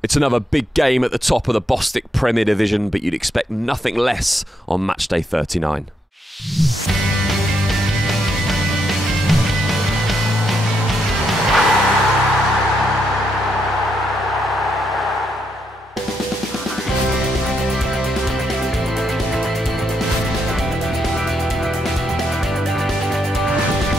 It's another big game at the top of the Bostik Premier Division, but you'd expect nothing less on match day 39.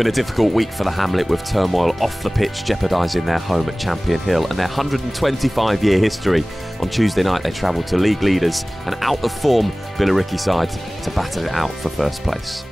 Been a difficult week for the Hamlet with turmoil off the pitch jeopardising their home at Champion Hill and their 125 year history. On Tuesday night, they travelled to league leaders and out of form Billericay side to battle it out for first place.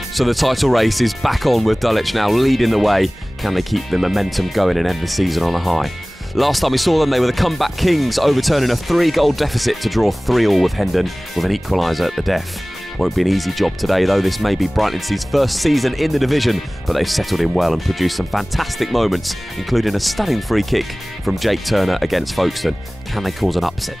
So the title race is back on with Dulwich now leading the way. Can they keep the momentum going and end the season on a high? Last time we saw them, they were the comeback kings, overturning a three goal deficit to draw 3 all with Hendon with an equaliser at the death. Won't be an easy job today, though. This may be Brightlingsea first season in the division, but they've settled in well and produced some fantastic moments, including a stunning free kick from Jake Turner against Folkestone. Can they cause an upset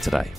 today?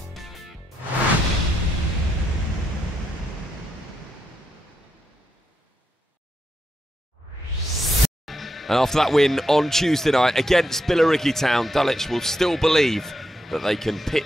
And after that win on Tuesday night against Billericay Town, Dulwich will still believe that they can pip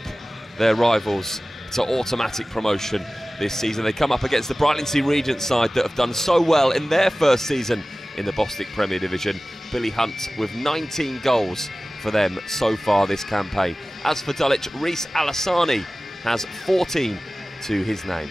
their rivals to automatic promotion this season. They come up against the Brighton Brightlingsea Regent side that have done so well in their first season in the Bostik Premier Division. Billy Hunt with 19 goals for them so far this campaign. As for Dulwich, Reise Allassani has 14 to his name.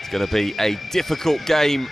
It's going to be a difficult game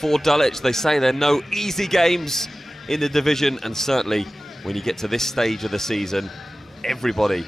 for Dulwich. They say there are no easy games in the division, and certainly when you get to this stage of the season, everybody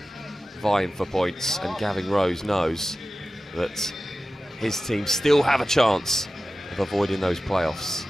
vying for points, and Gavin Rose knows that his team still have a chance of avoiding those playoffs.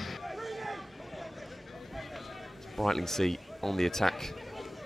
Brightlingsea on the attack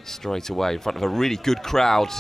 straight away in front of a really good crowd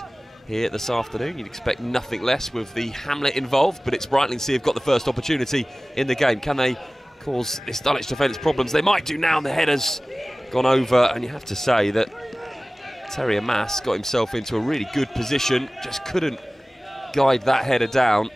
here this afternoon. You'd expect nothing less with the Hamlet involved, but it's Brightlingsea have got the first opportunity in the game. Can they cause this Dulwich defence problems? They might do now, the header's gone over, and you have to say that Terry Amass got himself into a really good position, just couldn't guide that header down.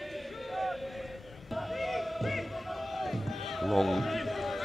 Long,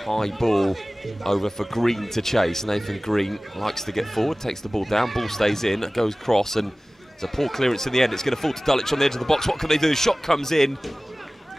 high ball over for Green to chase. Nathan Green likes to get forward, takes the ball down, ball stays in, goes cross, and it's a poor clearance in the end. It's going to fall to Dulwich on the edge of the box. What can they do? The shot comes in,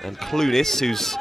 and Clunis, who's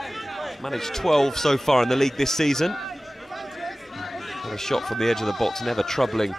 managed 12 so far in the league this season, had a shot from the edge of the box, never troubling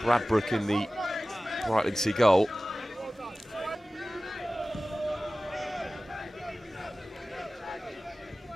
Bradbrook in the Brightlingsea goal.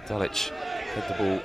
Dulwich had the ball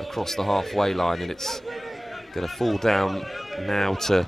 across the halfway line and it's going to fall down now to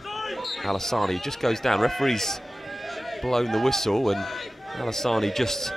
Allassani. Just goes down. Referee's blown the whistle and Allassani just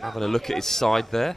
having a look at his side there.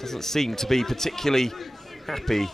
Doesn't seem to be particularly happy,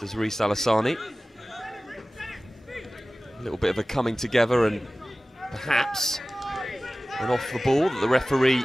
does Reise Allassani. A little bit of a coming together and perhaps an off the ball that the referee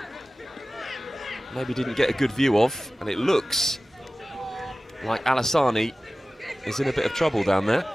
maybe didn't get a good view of, and it looks like Alasani is in a bit of trouble down there.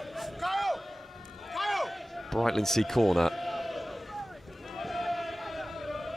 Brightlingsea corner.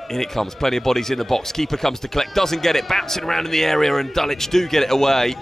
In it comes, plenty of bodies in the box. Keeper comes to collect, doesn't get it, bouncing around in the area, and Dulwich do get it away.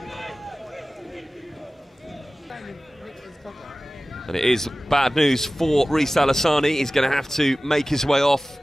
And it is bad news for Reise Allassani. He's going to have to make his way off.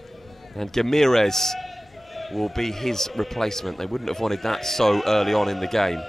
And Gamirez will be his replacement. They wouldn't have wanted that so early on in the game.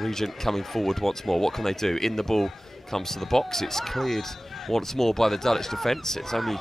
Regent coming forward once more. What can they do? In the ball comes to the box. It's cleared once more by the Dulwich defence. It's only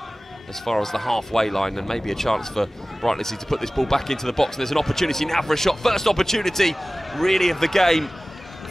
as far as the halfway line and maybe a chance for Brightlingsea to put this ball back into the box. And there's an opportunity now for a shot. First opportunity, really, of the game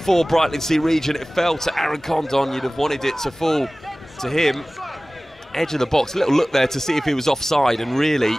for Brightlingsea Regent. It fell to Aaron Condon. You'd have wanted it to fall to him. Edge of the box. A little look there to see if he was offside and really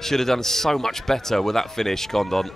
should have done so much better with that finish, Condon.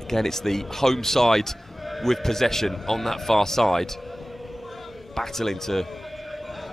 Again, it's the home side with possession on that far side, battling to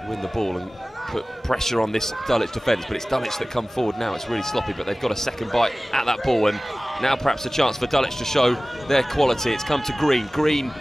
win the ball and put pressure on this Dulwich defence. But it's Dulwich that come forward now. It's really sloppy, but they've got a second bite at that ball, and now perhaps a chance for Dulwich to show their quality. It's come to Green. Green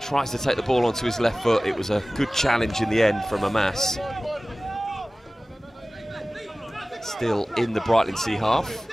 tries to take the ball onto his left foot. It was a good challenge in the end from Amass. Still in the Brightlingsea half.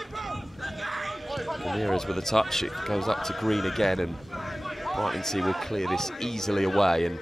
Ramirez with a touch, it goes up to Green again and Brightlingsea will clear this easily away and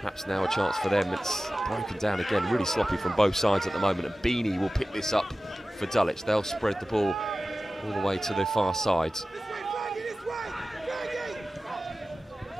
perhaps now a chance for them. It's broken down again, really sloppy from both sides at the moment and Beanie will pick this up for Dulwich. They'll spread the ball all the way to the far side.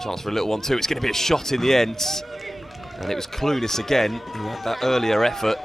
Chance for a little one too. It's going to be a shot in the end. And it was Clunis again who had that earlier effort.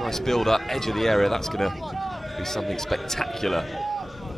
Nice build up, edge of the area. That's going to be something spectacular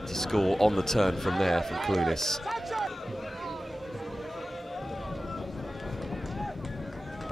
to score on the turn from there from Clunis.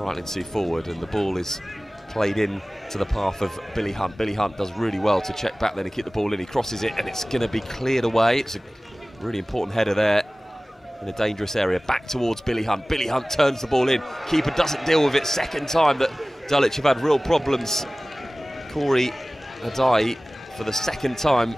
Brightlingsea forward and the ball is played in to the path of Billy Hunt. Billy Hunt does really well to check back then and keep the ball in. He crosses it and it's going to be cleared away. It's a really important header there in a dangerous area. Back towards Billy Hunt. Billy Hunt turns the ball in. Keeper doesn't deal with it. Second time that Dulwich have had real problems. Corey Addai, for the second time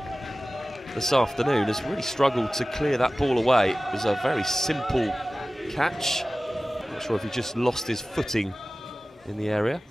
this afternoon, has really struggled to clear that ball away. It was a very simple catch. Sure if he just lost his footing in the area.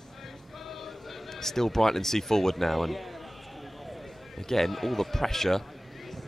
Still Brightlingsea forward now, and again, all the pressure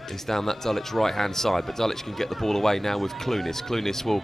is down that Dulwich right-hand side, but Dulwich can get the ball away now with Clunis. Clunis will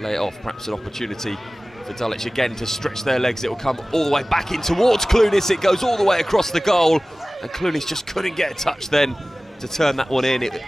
lay it off, perhaps an opportunity for Dulwich again to stretch their legs. It will come all the way back in towards Clunis. It goes all the way across the goal, and Clunis just couldn't get a touch then to turn that one in. It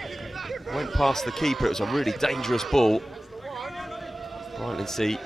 went past the keeper. It was a really dangerous ball. Brightlingsea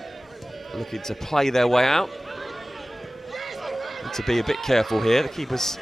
looking to play their way out. To be a bit careful here. The keeper's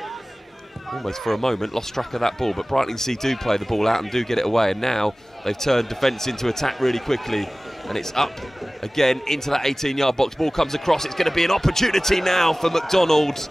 almost for a moment lost track of that ball, but Brighton Brightlingsea do play the ball out and do get it away. And now they've turned defence into attack really quickly. And it's up again into that 18 yard box. Ball comes across. It's going to be an opportunity now for McDonald.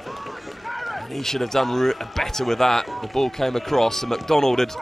And he should have done better with that. The ball came across, and McDonald had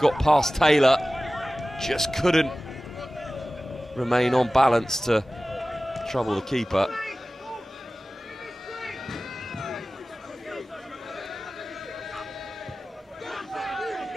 got past Taylor, just couldn't remain on balance to trouble the keeper.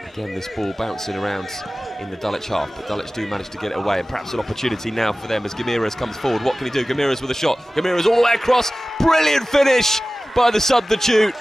Again, this ball bouncing around in the Dulwich half, but Dulwich do manage to get it away, and perhaps an opportunity now for them as Gamiras comes forward. What can he do? Gamiras with a shot. Gamiras all the way across. Brilliant finish by the substitute.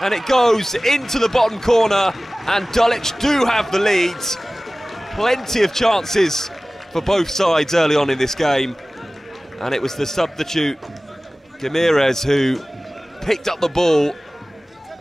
And it goes into the bottom corner, and Dulwich do have the lead. Plenty of chances for both sides early on in this game. And it was the substitute, Gamiras, who picked up the ball,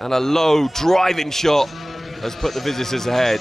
and a low driving shot has put the visitors ahead.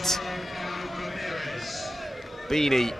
Beanie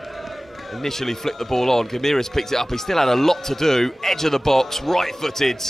initially flicked the ball on. Gamiras picked it up. He still had a lot to do. Edge of the box, right footed,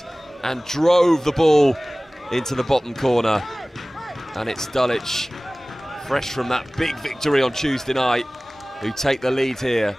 and drove the ball into the bottom corner. And it's Dulwich, fresh from that big victory on Tuesday night, who take the lead here.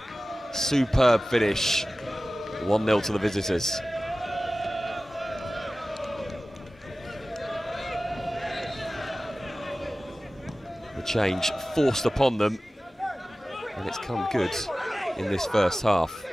Superb finish. 1 0 to the visitors. The change forced upon them, and it's come good in this first half.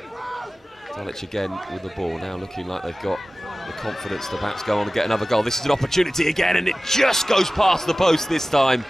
Dulwich again with the ball, now looking like they've got the confidence to perhaps go on and get another goal. This is an opportunity again, and it just goes past the post this time.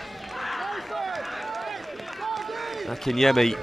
Akinyemi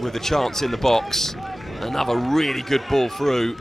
with a chance in the box. Another really good ball through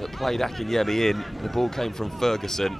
that played Akinyemi in. The ball came from Ferguson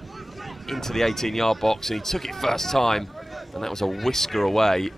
into the 18-yard box, and he took it first time, and that was a whisker away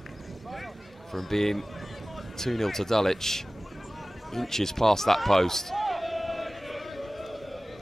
from being 2-0 to Dulwich, inches past that post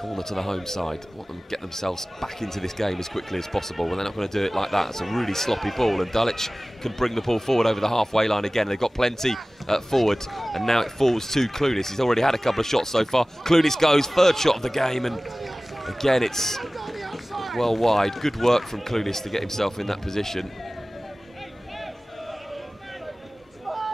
corner to the home side. Want them get themselves back into this game as quickly as possible. Well, they're not going to do it like that. It's a really sloppy ball, and Dulwich can bring the ball forward over the halfway line again. They've got plenty uh, forward, and now it falls to Clunis. He's already had a couple of shots so far. Clunis goes, third shot of the game, and again it's well wide. Good work from Clunis to get himself in that position.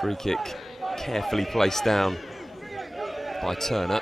Free kick carefully placed down by Turner.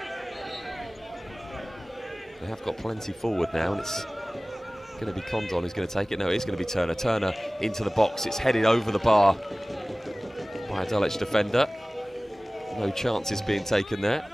They have got plenty forward now, and it's going to be Condon who's going to take it. No, it's going to be Turner. Turner into the box. It's headed over the bar by a Dulwich defender. No chances being taken there.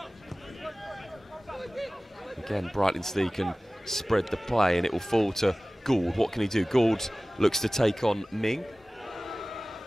Again, Brightlingsea can spread the play, and it will fall to Gould. What can he do? Gould looks to take on Ming.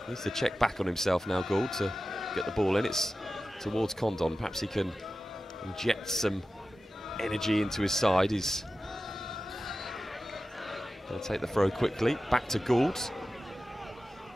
He Needs to check back on himself now, Gould, to get the ball in. It's towards Condon. Perhaps he can inject some energy into his side. He's going to take the throw quickly. Back to Gould.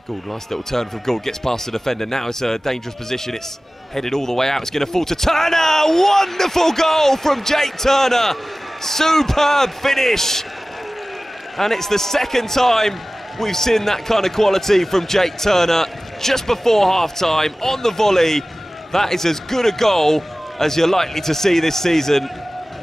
Gould, nice little turn from Gould, gets past the defender. Now it's a dangerous position. It's headed all the way out. It's going to fall to Turner. Wonderful goal from Jake Turner. Superb finish. And it's the second time we've seen that kind of quality from Jake Turner just before half time on the volley. That is as good a goal as you're likely to see this season.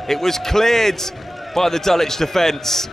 It was cleared by the Dulwich defence,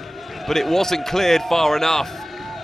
but it wasn't cleared far enough,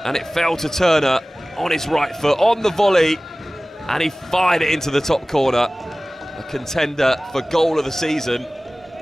and it fell to Turner on his right foot on the volley, and he fired it into the top corner. A contender for goal of the season.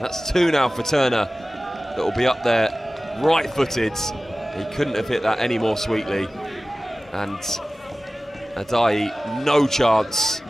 That's two now for Turner. That will be up there, right footed. He couldn't have hit that any more sweetly. And Addai, no chance.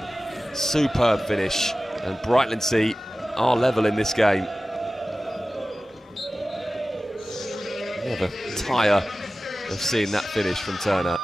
Superb finish. And Brightlingsea are level in this game. Never tire of seeing that finish from Turner.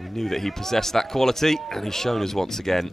We knew that he possessed that quality, and he's shown us once again.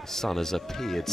The sun has appeared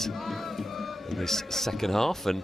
in this second half, and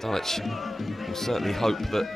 Dulwich will certainly hope that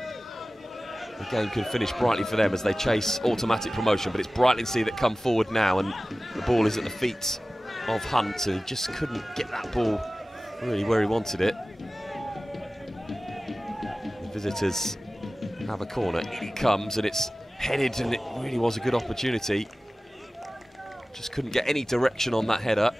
the game can finish brightly for them as they chase automatic promotion. But it's Brightlingsea that come forward now, and the ball is at the feet of Hunt, and he just couldn't get that ball really where he wanted it. The visitors have a corner. In it comes, and it's headed, and it really was a good opportunity. Just couldn't get any direction on that header.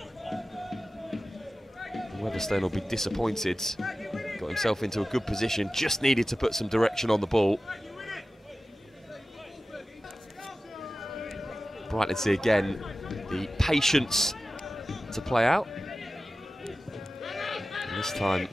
Weatherstone will be disappointed. Got himself into a good position, just needed to put some direction on the ball. Brightlingsea again, the patience to play out. And this time,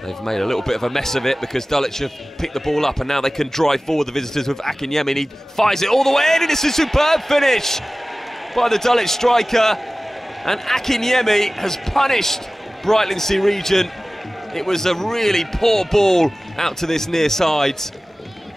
They've made a little bit of a mess of it because Dulwich have picked the ball up and now they can drive forward the visitors with Akinyemi. He fires it all the way in and it's a superb finish by the Dulwich striker. And Akinyemi has punished Brightlingsea Regent. It was a really poor ball out to this near side.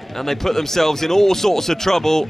And they put themselves in all sorts of trouble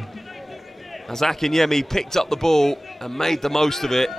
as Akinyemi picked up the ball and made the most of it.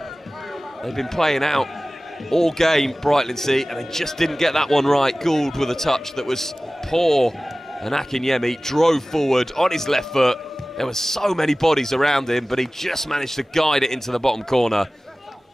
They've been playing out all game, Brightlingsea, and they just didn't get that one right. Gould with a touch that was poor, and Akinyemi drove forward on his left foot. There were so many bodies around him, but he just managed to guide it into the bottom corner.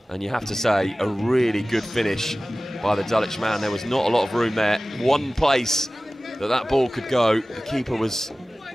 And you have to say, a really good finish by the Dulwich man. There was not a lot of room there. One place that that ball could go. The keeper was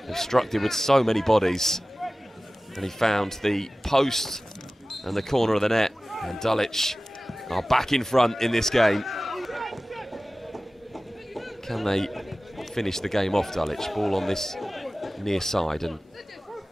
obstructed with so many bodies. And he found the post and the corner of the net. And Dulwich are back in front in this game. Can they finish the game off, Dulwich? Ball on this near side and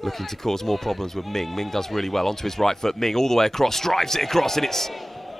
looking to cause more problems with Ming. Ming does really well onto his right foot. Ming all the way across, drives it across, and it's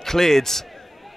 cleared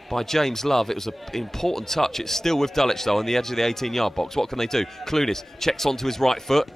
by James Love. It was an important touch. It's still with Dulwich, though, on the edge of the 18 yard box. What can they do? Clunis checks onto his right foot.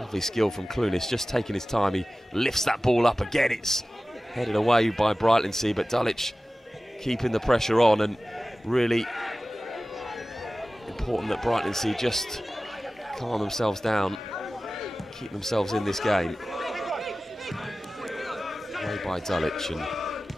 Lovely skill from Clunis, just taking his time. He lifts that ball up again. It's headed away by Brightlingsea, but Dulwich keeping the pressure on and really important that Brightlingsea just calm themselves down, keep themselves in this game. Way by Dulwich and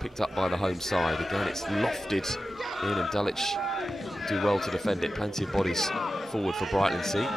picked up by the home side. Again, it's lofted in and Dulwich do well to defend it. Plenty of bodies forward for Brightlingsea.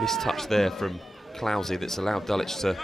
Missed touch there from Clousey that's allowed Dulwich to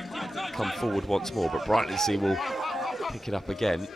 come forward once more, but Brightlingsea will pick it up again.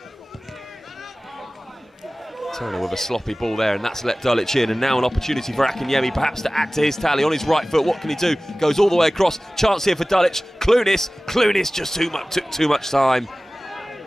Turner with a sloppy ball there, and that's let Dulwich in. And now an opportunity for Akinyemi perhaps to add to his tally on his right foot. What can he do? Goes all the way across. Chance here for Dulwich. Clunis. Clunis just too much, took too much time.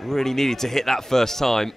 Really needed to hit that first time.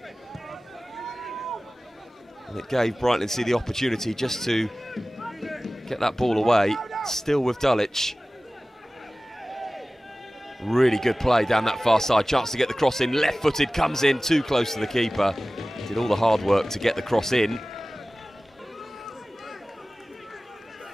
And it gave Brighton Brightlingsea the opportunity just to get that ball away. Still with Dulwich. Really good play down that far side. Chance to get the cross in. Left footed, comes in too close to the keeper. Did all the hard work to get the cross in.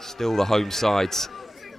Still the home sides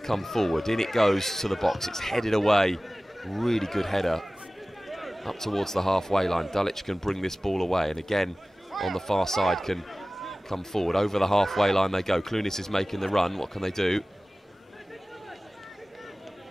come forward. In it goes to the box. It's headed away. Really good header up towards the halfway line. Dulwich can bring this ball away. And again, on the far side, can come forward. Over the halfway line they go. Clunis is making the run. What can they do?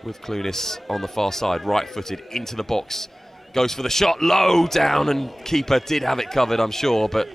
With Clunis on the far side, right footed into the box. Goes for the shot low down and keeper did have it covered I'm sure but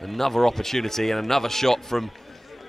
another opportunity and another shot from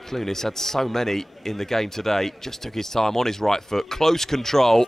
Clunis. Had so many in the game today just took his time on his right foot close control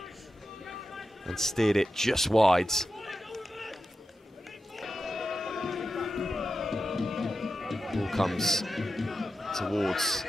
and steered it just wide. Ball comes towards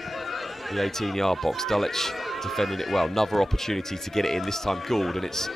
the 18 yard box. Dulwich defending it well another opportunity to get it in this time Gould and it's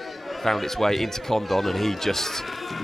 found its way into Condon and he just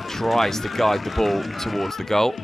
tries to guide the ball towards the goal.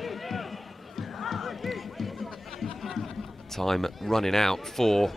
Time running out for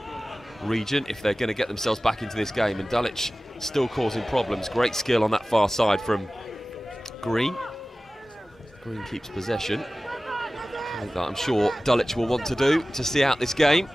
Regent if they're going to get themselves back into this game and Dulwich still causing problems. Great skill on that far side from Green. Green keeps possession. That I'm sure Dulwich will want to do to see out this game.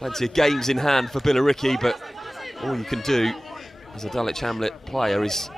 Plenty of games in hand for Billericay, but all you can do as a Dulwich Hamlet player is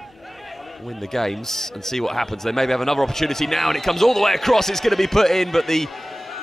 win the games and see what happens. They maybe have another opportunity now, and it comes all the way across. It's going to be put in, but the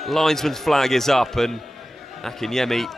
linesman's flag is up, and Akinyemi,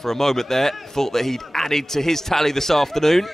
for a moment there, thought that he'd added to his tally this afternoon.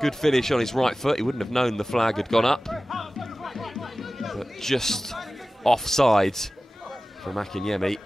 Good finish on his right foot. He wouldn't have known the flag had gone up, but just offside from Akinyemi.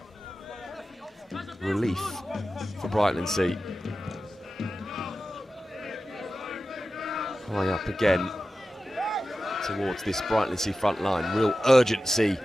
Relief for Brighton Brightlingsea. high up again towards this Brightlingsea front line. Real urgency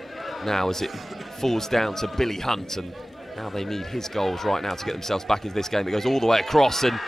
now as it falls down to Billy Hunt and now they need his goals right now to get themselves back into this game. It goes all the way across and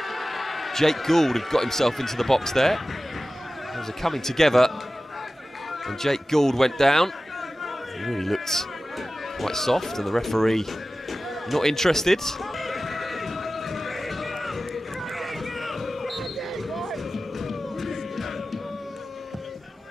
Jake Gould had got himself into the box there. Those are coming together and Jake Gould went down. He really looked quite soft and the referee not interested.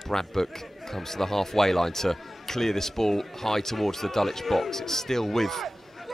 Bradbrook comes to the halfway line to clear this ball high towards the Dulwich box. It's still with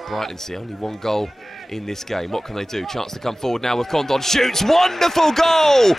Brightlingsea. Only one goal in this game. What can they do? Chance to come forward now with Condon. Shoots. Wonderful goal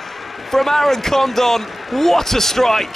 from Aaron Condon. What a strike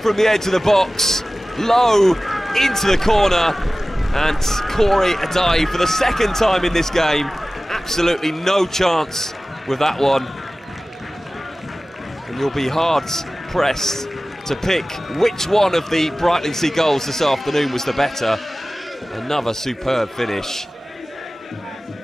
from the edge of the box. Low into the corner. And Corey Addai for the second time in this game. Absolutely no chance with that one. And you'll be hard pressed to pick which one of the Brightlingsea goals this afternoon was the better. Another superb finish.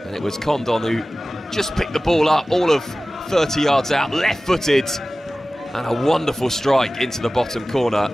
And it was Condon who just picked the ball up all of 30 yards out, left footed, and a wonderful strike into the bottom corner.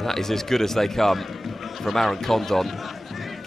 That is as good as they come from Aaron Condon.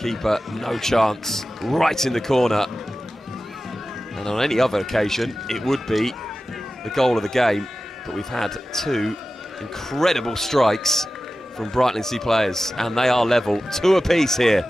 Keeper, no chance, right in the corner. And on any other occasion, it would be the goal of the game. But we've had two incredible strikes from Brightlingsea players, and they are level, two apiece here.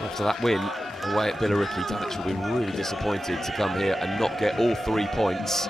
After that win away at Billericay, Dulwich will be really disappointed to come here and not get all three points.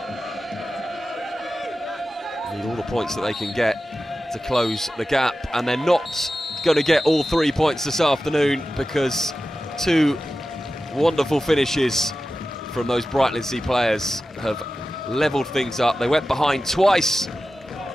Need all the points that they can get to close the gap, and they're not going to get all three points this afternoon because two wonderful finishes from those Brightlingsea players have levelled things up. They went behind twice,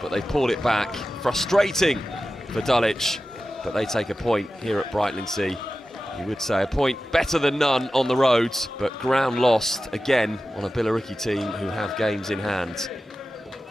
but they pulled it back. Frustrating for Dulwich, but they take a point here at Brightlingsea. You would say a point better than none on the roads, but ground lost again on a Billericay team who have games in hand.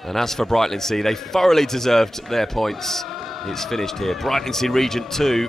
And as for Brightlingsea, they thoroughly deserved their points. It's finished here. Brightlingsea Regent 2,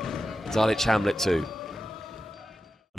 Dulwich Hamlet 2.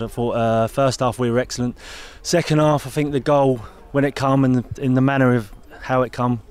I thought uh, first half we were excellent. Second half, I think the goal when it came and in the manner of how it come,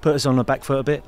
put us on the back foot a bit,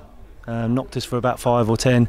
uh, knocked us for about five or ten.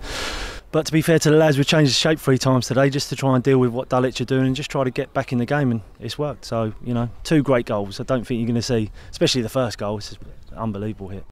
But to be fair to the lads, we changed the shape three times today just to try and deal with what Dulwich are doing and just try to get back in the game, and it's worked. So you know, two great goals. I don't think you're going to see, especially the first goal. It's unbelievable hit.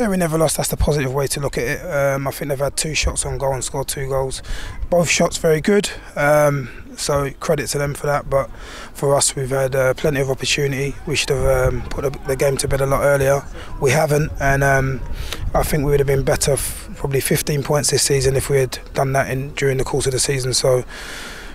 Yeah, we never lost. That's the positive way to look at it. Um, I think they've had two shots on goal and scored two goals. Both shots very good. Um, so credit to them for that. But for us, we've had uh, plenty of opportunity. We should have um, put the game to bed a lot earlier. We haven't, and um, I think we would have been better, f- probably 15 points this season if we had done that in during the course of the season. So.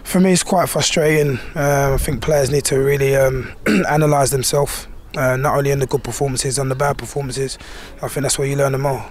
For me, it's quite frustrating. Uh, I think players need to really um, analyse themselves, uh, not only in the good performances and the bad performances. I think that's where you learn the all.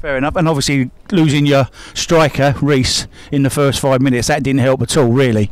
Fair enough. And obviously, losing your striker, Reese, in the first five minutes, that didn't help at all, really.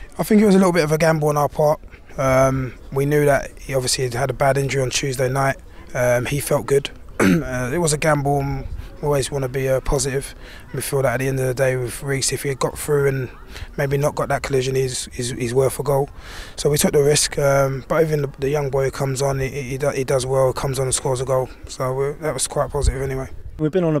I think it was a little bit of a gamble on our part. Um, we knew that he obviously had had a bad injury on Tuesday night. Um, he felt good. uh, it was a gamble. Always want to be uh, positive. We feel that at the end of the day with Reese, if he had got through and maybe not got that collision, he's, he's, he's worth a goal. So we took the risk. Um, but even the, the, young boy who comes on, he, he, he does well, comes on and scores a goal. So that was quite positive anyway. We've been on a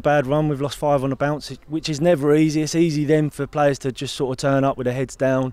bad run. We've lost five on the bounce, which is never easy. It's easy then for players to just sort of turn up with their heads down,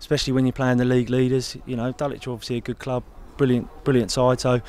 especially when you're playing the league leaders. You know, Dulwich are obviously a good club, brilliant, brilliant side. So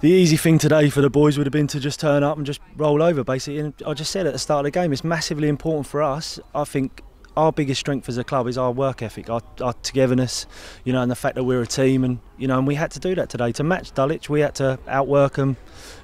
the easy thing today for the boys would have been to just turn up and just roll over, basically. And I just said at the start of the game, it's massively important for us. I think our biggest strength as a club is our work ethic, our, our, togetherness, you know, and the fact that we're a team, and you know, and we had to do that today to match Dulwich. We had to outwork them,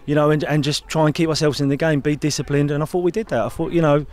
you know, and, and just try and keep ourselves in the game, be disciplined, and I thought we did that. I thought, you know,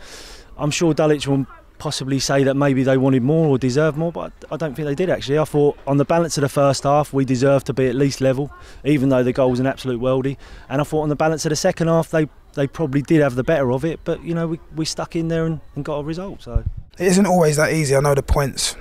I'm sure Dulwich will possibly say that maybe they wanted more or deserved more, but I don't think they did actually. I thought on the balance of the first half, we deserved to be at least level, even though the goal was an absolute worldie. And I thought on the balance of the second half, they they probably did have the better of it, but you know, we, we stuck in there and, and got a result. So it isn't always that easy. I know the points,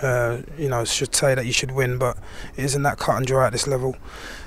uh, you know, should say that you should win, but it isn't that cut and dry at this level.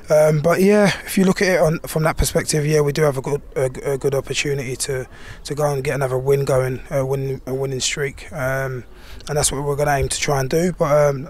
Um, but yeah, if you look at it on, from that perspective, yeah, we do have a good a, a good opportunity to, to go and get another win going, a winning a winning streak, um, and that's what we're going to aim to try and do. But um,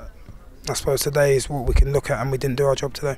I suppose today is what we can look at, and we didn't do our job today.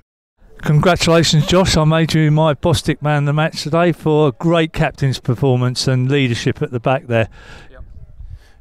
Congratulations, Josh. I made you my Bostik man of the match today for a great captain's performance and leadership at the back there.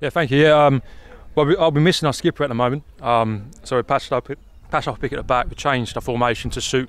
Yeah, thank you. Yeah, um, well, I'll be missing our skipper at the moment. Um, so we patched up, patched off pick at the back. We changed the formation to suit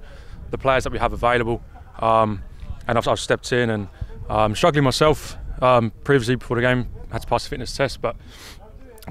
the players that we have available. Um, and I've, I've, stepped in and um, struggling myself um, previously before the game. Had to pass the fitness test, but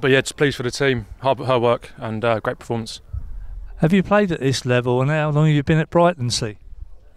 but yeah, just pleased for the team. Hard, hard work and uh, great performance. Have you played at this level, and how long have you been at Brightlingsea?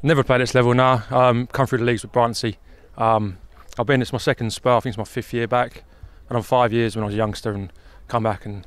Never played at this level now. Um, come through the leagues with Brightlingsea. Um, I've been. It's my second spell. I think it's my fifth year back. And I'm five years when I was a youngster and come back and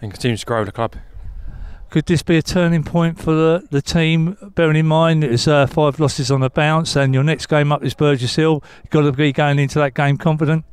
and continue to grow the club. Could this be a turning point for the, the team? Bearing in mind it's uh, five losses on the bounce, and your next game up is Burgess Hill. You've got to be going into that game confident.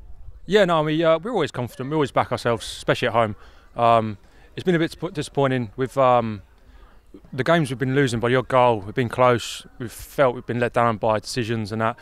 Yeah, no, I mean uh, we're always confident. We always back ourselves, especially at home. Um, it's been a bit disappointing with um, the games we've been losing by your goal. We've been close. We've felt we've been let down by decisions and that.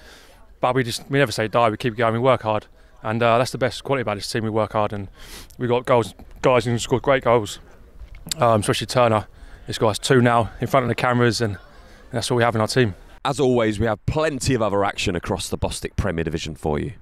But we just we never say die. We keep going. We work hard, and uh, that's the best quality about this team. We work hard, and we've got goals, guys who scored great goals. Um, especially Turner. This guy's two now in front of the cameras, and that's all we have in our team. As always, we have plenty of other action across the Bostik Premier Division for you.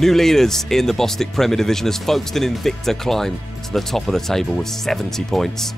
New leaders in the Bostik Premier Division as Folkestone Invicta climb to the top of the table with 70 points.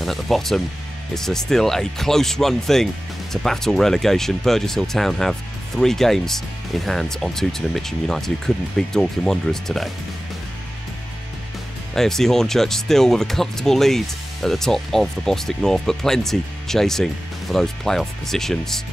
And at the bottom, it's a still a close run thing to battle relegation. Burgess Hill Town have three games in hand on Tooting and Mitcham United, who couldn't beat Dorking Wanderers today. AFC Hornchurch still with a comfortable lead at the top of the Bostik North, but plenty chasing for those playoff positions.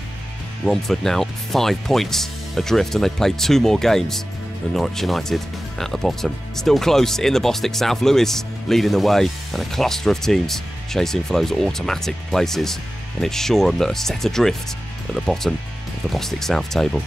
Romford now five points adrift, and they play two more games than Norwich United at the bottom. Still close in the Bostik South, Lewes leading the way, and a cluster of teams chasing for those automatic places. And it's Shoreham that are set adrift at the bottom of the Bostik South table.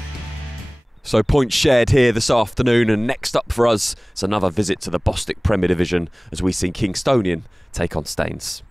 So points shared here this afternoon, and next up for us is another visit to the Bostik Premier Division as we see Kingstonian take on Staines.